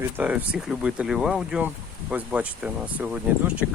Вітаю всіх любителів аудіо. Ось бачите, у нас сьогодні дощик.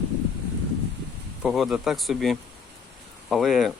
Погода так собі, але,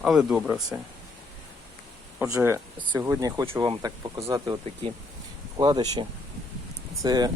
але добре все. Отже, сьогодні хочу вам так показати отакі вкладиші. Це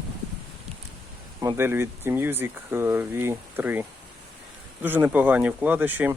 модель від T-Music е, V3. Дуже непогані вкладиші.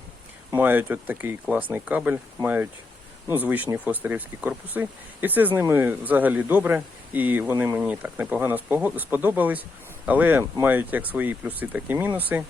Мають от такий класний кабель, мають ну, звичні фостерівські корпуси. І все з ними взагалі добре. І вони мені так непогано сподобались. Але мають як свої плюси, так і мінуси. Е,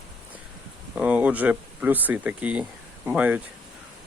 Отже, плюси такі мають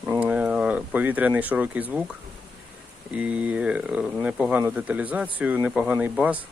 е, повітряний широкий звук і е, непогану деталізацію, непоганий бас,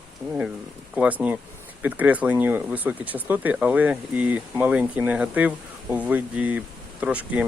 класні підкреслені високі частоти, але і маленький негатив у виді трошки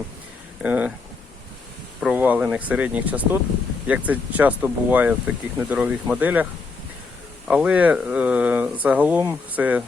провалених середніх частот, як це часто буває в таких недорогих моделях. Але е, загалом все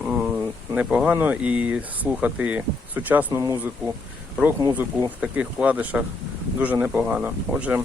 м, непогано і слухати сучасну музику, рок-музику в таких вкладишах дуже непогано. Отже,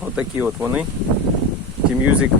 отакі от вони. T-Music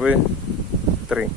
V3.